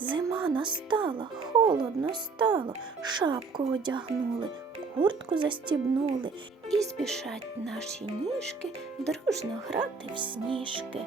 Зима настала, холодно стало, шапку одягнули, куртку застібнули і спішать наші ніжки дружно грати в сніжки.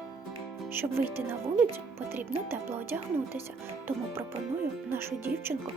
Щоб вийти на вулицю, потрібно тепло одягнутися, тому пропоную нашу дівчинку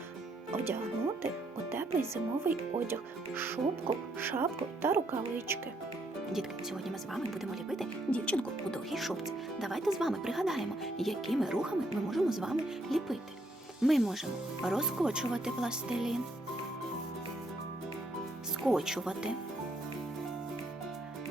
одягнути у теплий зимовий одяг, шубку, шапку та рукавички. Дітки, сьогодні ми з вами будемо ліпити дівчинку у довгій шубці. Давайте з вами пригадаємо, якими рухами ми можемо з вами ліпити. Ми можемо розкочувати пластилін, скочувати,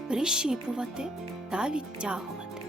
прищіпувати та відтягувати.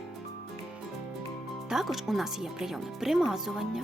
Також у нас є прийоми примазування.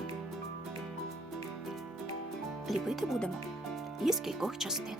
Ліпити будемо із кількох частин.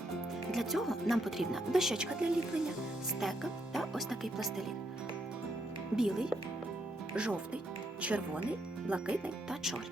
Для цього нам потрібна дощечка для ліплення, стека та ось такий пластилін. Білий, жовтий, червоний, блакитний та чорний.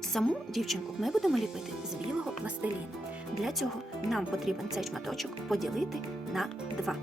Саму дівчинку ми будемо ліпити з білого пластиліну. Для цього нам потрібен цей шматочок поділити на два.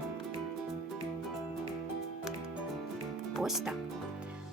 Ось так.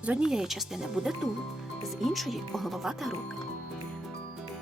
З однієї частини буде тулуб, з іншої голова та руки.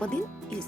Один із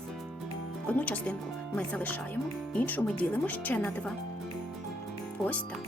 одну частинку ми залишаємо, іншу ми ділимо ще на два. Ось так.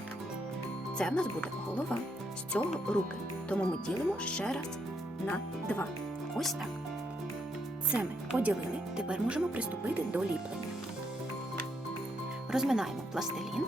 Це в нас буде голова. З цього руки. Тому ми ділимо ще раз на два. Ось так. Це ми поділили. Тепер можемо приступити до ліплення. Розминаємо пластилін.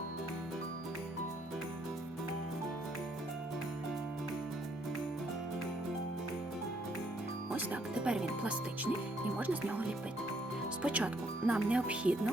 Ось так. Тепер він пластичний і можна з нього ліпити. Спочатку нам необхідно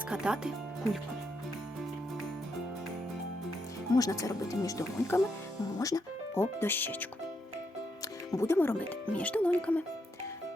скатати кульку. Можна це робити між долоньками, можна об дощечку. Будемо робити між долоньками.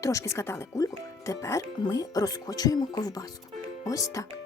Трошки скатали кульку, тепер ми розкочуємо ковбаску. Ось так.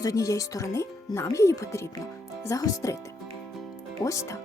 З однієї сторони нам її потрібно загострити. Ось так.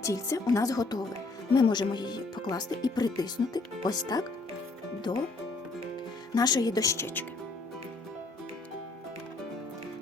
Тільце у нас готове. Ми можемо її покласти і притиснути ось так до нашої дощечки.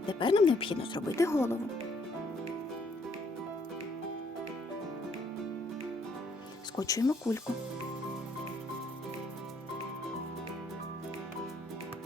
Тепер нам необхідно зробити голову. Скочуємо кульку.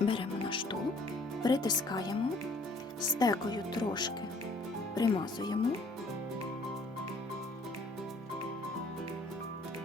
Беремо наш тулуб, притискаємо, стекою трошки примазуємо.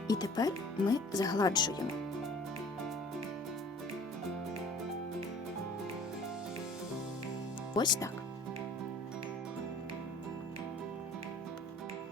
І тепер ми загладжуємо. Ось так.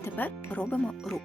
Тепер робимо руку.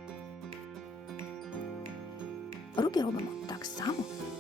Руки робимо так само,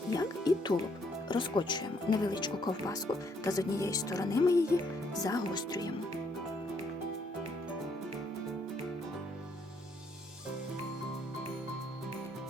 як і тулуб. Розкочуємо невеличку ковбаску та з однієї сторони ми її загострюємо.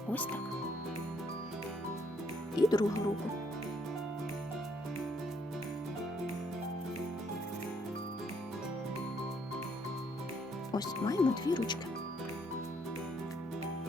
Ось так. І другу руку. Ось маємо дві ручки.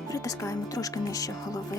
Притискаємо трошки нижче голови.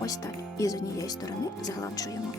Ось так. І з однієї сторони загладжуємо.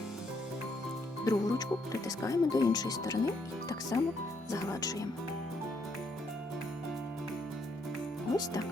Другу ручку притискаємо до іншої сторони і так само загладжуємо. Ось так.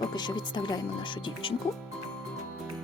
Поки що відставляємо нашу дівчинку.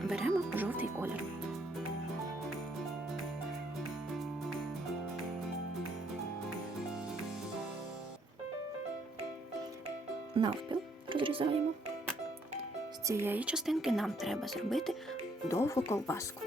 Беремо жовтий колір. Навпіл розрізаємо. З цієї частинки нам треба зробити довгу ковбаску.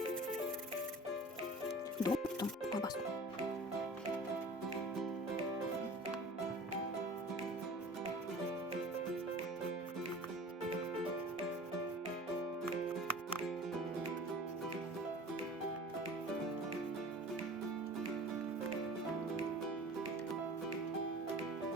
Довгу ковбаску.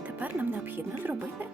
Тепер нам необхідно зробити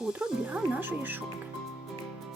хутро для нашої шубки.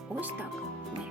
Ось так ми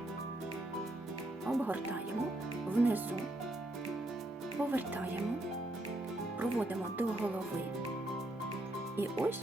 обгортаємо внизу, повертаємо, проводимо до голови і ось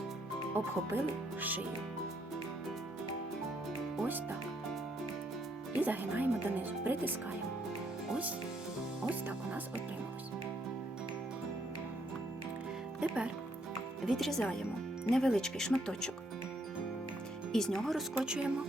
обхопили шию. Ось так. І загинаємо донизу, притискаємо. Ось, ось так у нас отрималось. Тепер відрізаємо невеличкий шматочок і з нього розкочуємо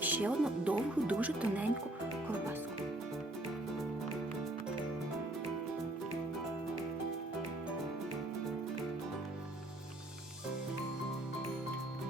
ще одну довгу, дуже тоненьку ковбаску.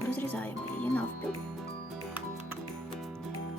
Розрізаємо її навпіл.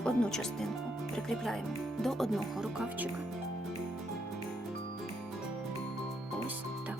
Одну частинку прикріпляємо до одного рукавчика. Ось так.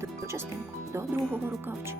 Другу частинку до другого рукавчика.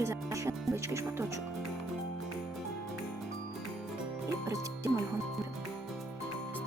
Ще невеличкий шматочок. І розділимо його на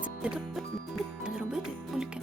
Це тут зробити кульки.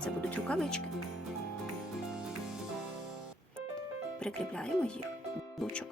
Це будуть рукавички. Прикріпляємо їх до ручок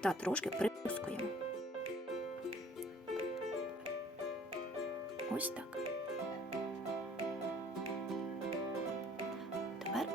та трошки притискуємо. Ось так.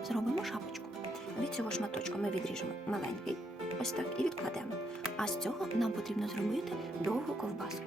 Зробимо шапочку. Від цього шматочка ми відріжемо маленький, ось так, і відкладемо. А з цього нам потрібно зробити довгу ковбаску.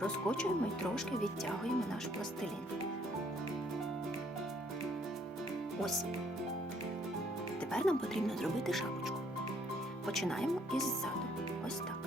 Розкочуємо і трошки відтягуємо наш пластилін. Ось. Тепер нам потрібно зробити шапочку. Починаємо із ззаду. Ось так.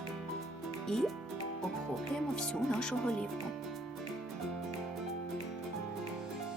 І обхоплюємо всю нашу голівку.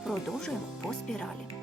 Продовжуємо по спіралі.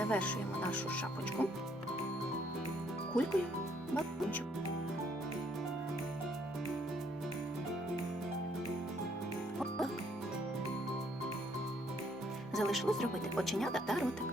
Завершуємо нашу шапочку кулькою балончик. Залишилось зробити оченята та ротик.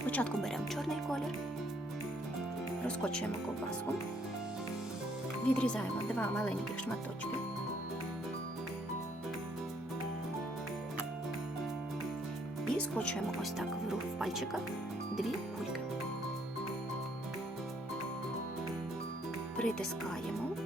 Спочатку беремо чорний колір, розкочуємо ковбаску, відрізаємо два маленьких шматочки. Скочуємо ось так в рух в пальчиках дві кульки. Притискаємо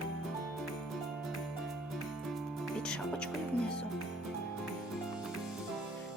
під шапочкою внизу.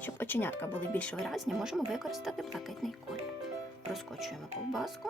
Щоб оченятка були більш виразні, можемо використати блакитний колір. Розкочуємо ковбаску,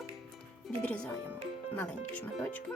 відрізаємо маленькі шматочки.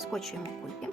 Скочуємо кульки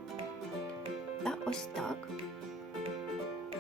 та ось так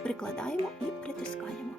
прикладаємо і притискаємо.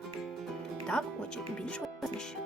Так очі більш виразніше.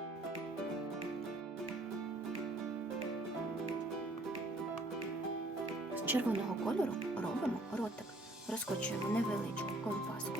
З червоного кольору робимо ротик. Розкочуємо невеличку ковбаску,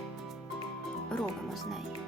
робимо з неї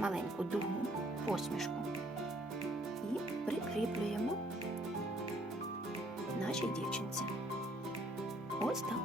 маленьку дугу, посмішку і прикріплюємо нашій дівчинці. Ось так.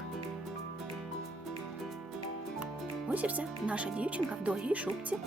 Ось і все. Наша дівчинка в довгій шубці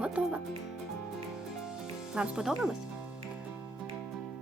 готова. Вам сподобалось?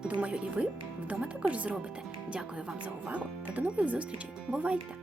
Думаю, і ви вдома також зробите. Дякую вам за увагу та до нових зустрічей. Бувайте!